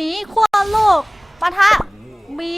มีขั้วโลกปะทะหมี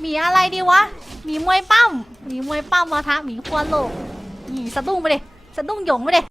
หมีอะไรดีวะหมีมวยปั้มหมีมวยปั้มปะทะหมีขั้วโลกนี่สะดุ้งไปเลยสะดุ้งหยงไปเลย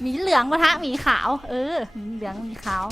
หมีเหลืองปะทะหมีขาว เออหมีเหลืองหมีขาว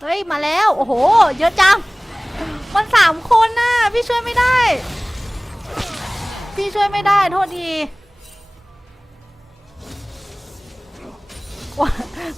เฮ้ยมาแล้วโอ้โห เยอะจังมันสามคนน่ะพี่ช่วยไม่ได้ พี่ช่วยไม่ได้โทษที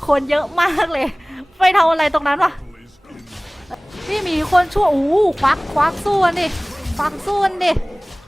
คนเยอะมากเลย ไปทำอะไรตรงนั้นวะพี่มีคนชั่วอู้ควักควักสู้กันดิควักสู้กันดิ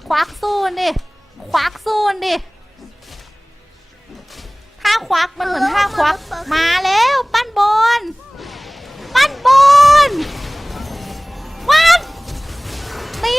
ควักสู้กันดิควักสู้กันดิท่าควักมันเหมือนท่าควัก มาแล้วปั้นบอลปั้นบอลวัดตี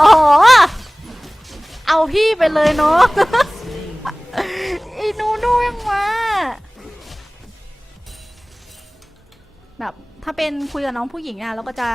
อ๋อเอาพี่ไปเลยเนาะอีนูนูยังมา แบบ ถ้าเป็นคุยกับน้องผู้หญิงอะเราก็จะ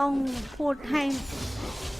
ต้องพูดให้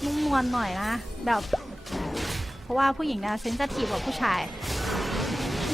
นุ่มนวลหน่อยนะ แบบ เพราะว่าผู้หญิงนะเซนซิทีฟกว่าผู้ชาย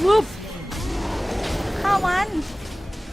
วุบฆ่ามัน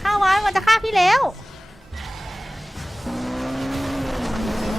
ฆ่ามันมันจะฆ่าพี่แล้ว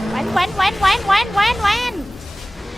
แวนแวนแวนแวนแวนแวนแวน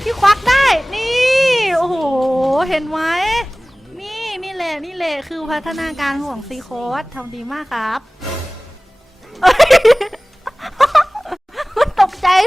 พี่ควักได้ นี่ โอ้โห เห็นไหมนี่ นี่แหละ นี่แหละ คือพัฒนาการของซีโคสทำดีมากครับ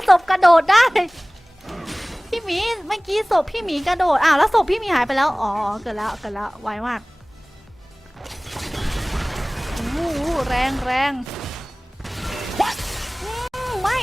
ศพกระโดดได้พี่หมีเมื่อกี้ศพพี่หมีกระโดดอ้าวแล้วศพพี่หมีหายไปแล้วอ๋อเกิดแล้วเกิดแล้วไวมากโอ้แรงแรงไม่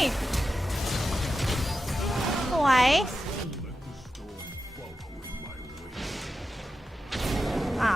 สวยอะ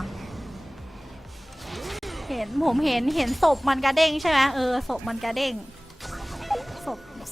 เห็นผมเห็นเห็นศพมันกระเด้งใช่ไหมเออศพมันกระเด้ง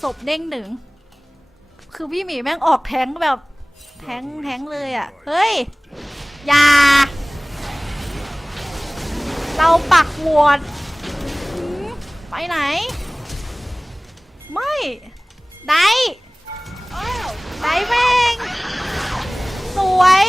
ศพเด้งหนึ่ง คือพี่หมีแม่งออกแทงแบบ แทงแทงเลยอะ่ะ เฮ้ย อย่า เราปักหวดไปไหน ไม่ ได้ได้แม่ง สวย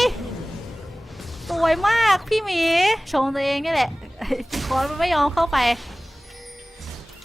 สวยมากพี่หมี ชมตัวเองนี่แหละคอนมันไม่ยอมเข้าไป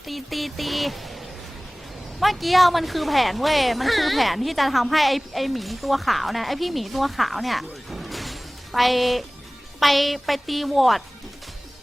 ตีตีตี เมื่อกี้มันคือแผนเว้ย มันคือแผนที่จะทำให้ไอ้ไอ้หมีตัวขาวนะไอ้พี่หมีตัวขาวเนี่ย ไปไปไปตีวอร์ด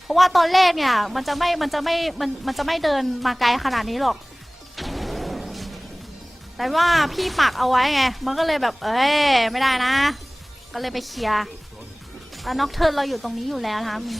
เพราะว่าตอนแรกเนี่ย มันจะไม่มันจะไม่มันมันจะไม่เดินมาไกลขนาดนี้หรอก แต่ว่าพี่ปักเอาไว้ไง มันก็เลยแบบ เอ้ยไม่ได้นะ ก็เลยไปเคลียร์แต่น็อกเทิร์นเราอยู่ตรงนี้อยู่แล้วนะคะมี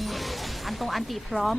อันตรงอันติพร้อม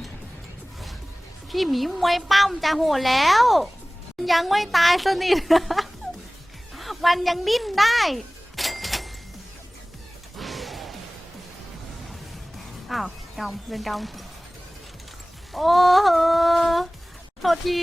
พี่หมีมวยปั้มจะโหดแล้ว ยังไม่ตายสนิท มันยังดิ้นได้ อ้าวกำเป็นกำโอ้โหโทษที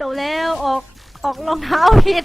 จบแล้วออกออกรองเท้าผิด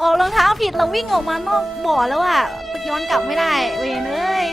ออกรองเท้าผิดเราวิ่งออกมานอกบ่อแล้วอะย้อนกลับไม่ได้ เวนเอ้ย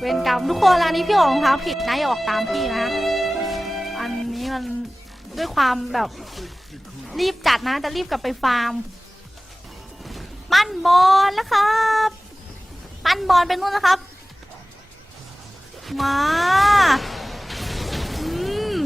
เวนกรรมทุกคนอันนี้พี่ออกรองเท้าผิดนะอย่าออกตามพี่นะ ด้วยความแบบ รีบจัดนะจะรีบกลับไปฟาร์ม ปั้นบอลแล้วครับ ปั้นบอลเป็นนู่นนะครับ มาอืม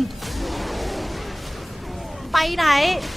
ไปไหน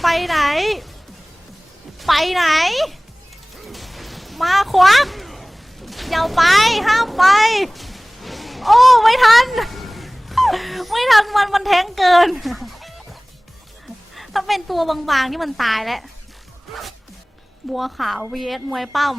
ไปไหน ไปไหน มาควักอย่าไปห้ามไป โอ้ ไม่ทัน ไม่ทันมันมันแทงเกิน ถ้าเป็นตัวบางๆนี่มันตายแล้ว บัวขาว vs มวยปั้ม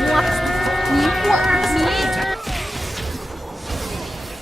บัวหนีบัวหนี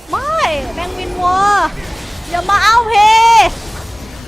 ไม่แมงวินวัวอย่ามาเอาเพ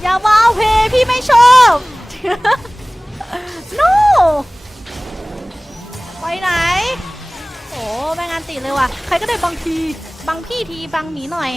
อย่ามาเอาเพ พี่ไม่ชอบ no ไปไหน โอ้แม่งานติดเลยว่ะ ใครก็ได้บางที บางพี่ที บางหมีหน่อย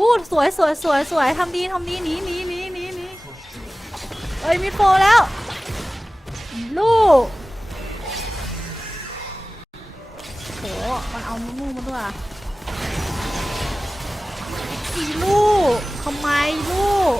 อู้สวยสวยสวยสวยทำดีทำดีหนีหนีหนีหนีหนีเอ้ยมีโฟแล้ว ลูกโหมันเอาลูกมาด้วยอะอีลูกทำไมลูก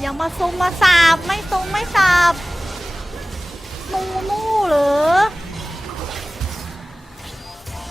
อย่ามาซุมมาสาบไม่ซุมไม่สาบนูนูเหรอ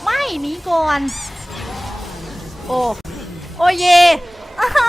ไม่หนีก่อน โอ้ เยอ้าฮ่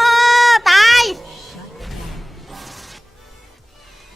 ตาย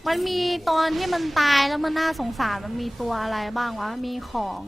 มันมีตอนที่มันตายแล้วมันน่าสงสารมันมีตัวอะไรบ้างวะ มีของ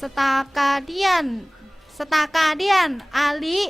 สตาร์การเดียนสตาร์การเดียนอาลิ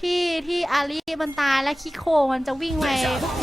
ที่ที่อาลิมันตายแล้วคิโคมันจะวิ่งไป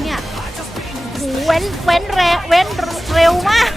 เนี่ยโหเว้นเว้นแรงเว้นเร็วมาก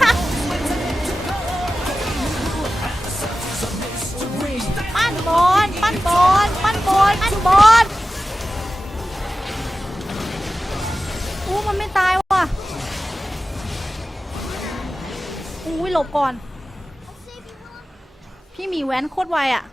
บก่อน พี่หมีแว้นโคตรไวอะ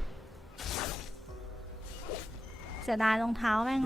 เสียดายรองเท้าแม่ง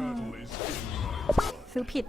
ซื้อผิด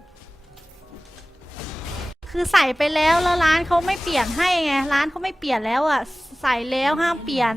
คือใส่ไปแล้วแล้วร้านเขาไม่เปลี่ยนให้ไง ร้านเขาไม่เปลี่ยนแล้วอะใส่แล้วห้ามเปลี่ยน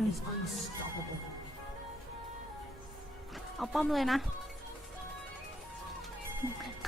เอาป้อมเลยนะ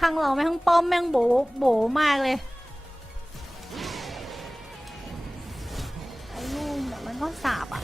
ข้างเราแม่งป้อมแม่งโบโบมากเลย มันก็สาบอะ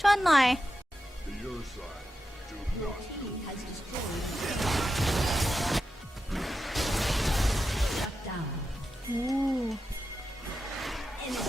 ช่วยหน่อย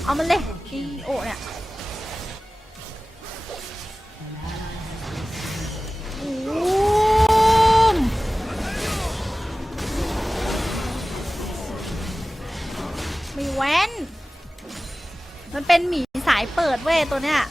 เอามันเลยอีโอเนี่ยีแว้นมันเป็นหมีสายเปิดเว้ยตัวเนี้ย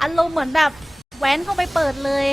อารมณ์เหมือนแบบแว้นเข้าไปเปิดเลย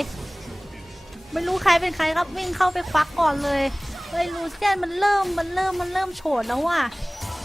ไม่รู้ใครเป็นใครครับวิ่งเข้าไปควักก่อนเลยเฮ้ยลูเซียนมันเริ่มมันเริ่มมันเริ่มโฉดแล้วว่ะ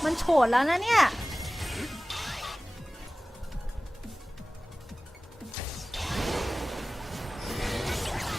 มันโฉดแล้วนะเนี่ย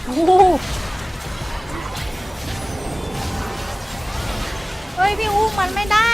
โอ้โหเฮ้ยพี่อุ้มมันไม่ได้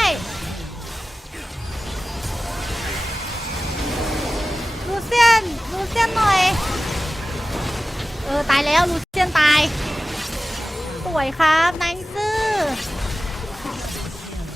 ายแล้วลูเซียนตาย สวยครับนายซื่อ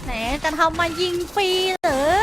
ไหนจะทำมายิงฟรีเหรอ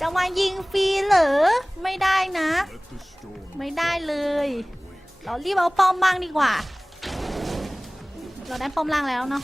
จะมายิงฟรีเหรอไม่ได้นะ ไม่ได้เลย เรารีบเอาป้อมบ้างดีกว่า เราได้ป้อมล่างแล้วเนาะ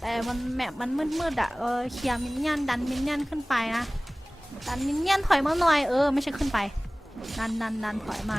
แต่มันแมปมันมืดๆอะเออเคลียร์มินเนี่ยนดันมินเนี่ยนขึ้นไปนะดันมินเนี่ยนถอยมาหน่อยเออไม่ใช่ขึ้นไปดันดันดันถอยมา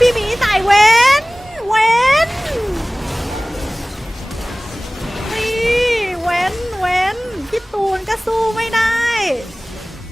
พี่หมีสายเว้น เว้น นี่เว้น เว้น พี่ตูนก็สู้ไม่ได้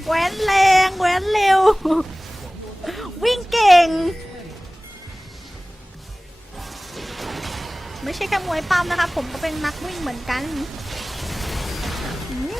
แว้นแรงแว้นเร็ว วิ่งเก่ง ไม่ใช่แค่มวยปั้มนะคะ ผมก็เป็นนักวิ่งเหมือนกันหืม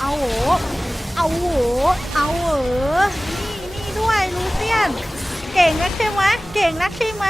เอาโห เอาโห เอาเหอนี่นี่ด้วยลูเซียน เก่งนักใช่ไหมเก่งนักใช่ไหม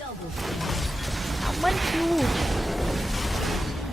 ดับเบิลคิว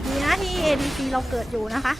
ดีนะที่ ADC เราเกิดอยู่นะคะ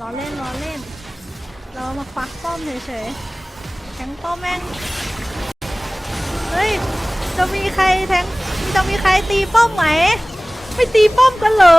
ล้อเล่นล้อเล่น เรามาควักป้อมเฉยๆ แทงป้อมแม่ง เฮ้ย จะมีใครแทง จะมีใครตีป้อมไหม ไม่ตีป้อมกันเหรอ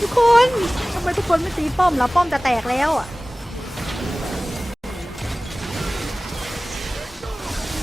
ทุกคนทำไมทุกคนไม่ตีป้อมแล้วป้อมจะแตกแล้วอะ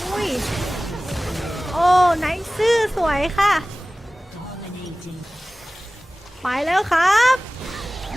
อุ้ยโอ้ไนท์ซื่อสวยค่ะ ไปแล้วครับ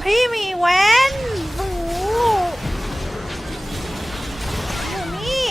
พี่มีแว้นโอ้โหอยู่นี่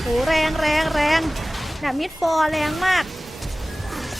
โหแรงแรงแรงน่ะมิดฟอร์แรงมาก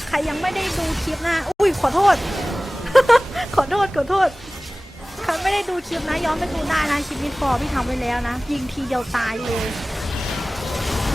ใครยังไม่ได้ดูคลิปนะ อุ้ยขอโทษ ขอโทษขอโทษใครไม่ได้ดูคลิปนะย้อนไปดูได้นะคลิปมิดฟอพี่ทำไว้แล้วนะ ยิงทีเดียวตายเลย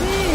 นี่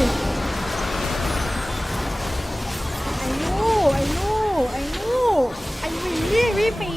ไอ้ลูกไอ้ลูกไอ้ลูกไอ้หมีพี่หมี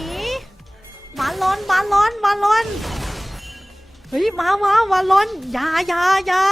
มาร้อนมาร้อนมาร้อนเฮ้ยมามามาลลอนอย่าอย่าอย่า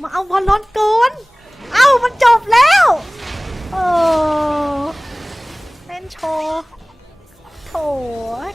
มาเอาบอลลอนก่อนเอ้ามันจบแล้ว โอ้เล่นโชว์ โห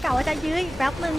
กะว่าจะยื้ออีกแป๊บนึง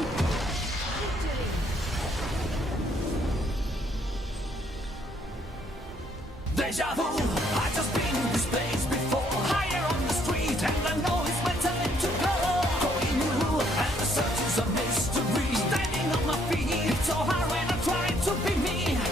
เดจาวู I just been in this place before.